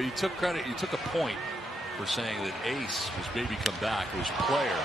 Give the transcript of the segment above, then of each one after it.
You took credit, you took a point for saying that Ace was maybe come back. It was player.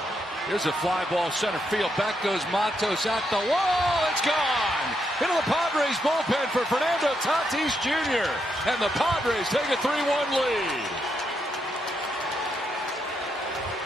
Here's a fly ball center field. Back goes Matos at the wall. It's gone. Into the Padres bullpen for Fernando Tatis Jr. And the Padres take a 3-1 lead.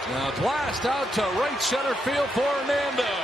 Now blast out to right center field for Hernando.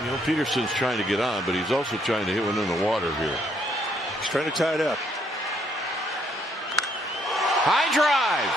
You know, Pederson's trying to get on, but he's also trying to hit one in the water here. He's trying to tie it up. High drive.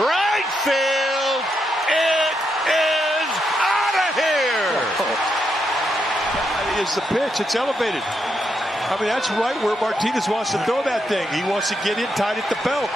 Right field. It is out of here. Oh. Is the pitch. It's elevated. I mean, that's right where Martinez wants to throw that thing. He wants to get in tight at the belt.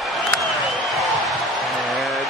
And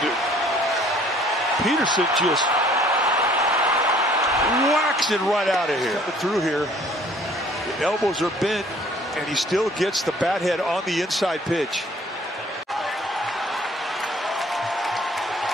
Peterson just whacks it right out of here. Coming through here. The elbows are bent, and he still gets the bat head on the inside pitch.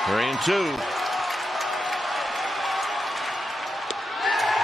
Three and two.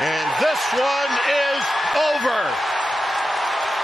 And this one is over.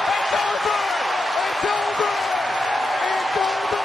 It's over! It's over! It's over!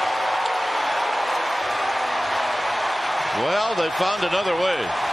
Well, they found another way.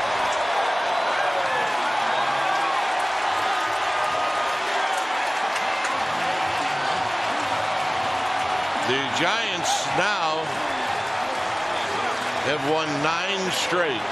The Giants now have won nine straight.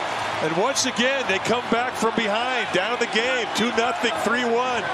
And once again, they come back from behind, down the game, 2 nothing, 3 1.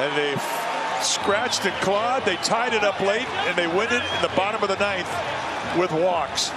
And they scratched and clawed. They tied it up late, and they win it in the bottom of the ninth with walks.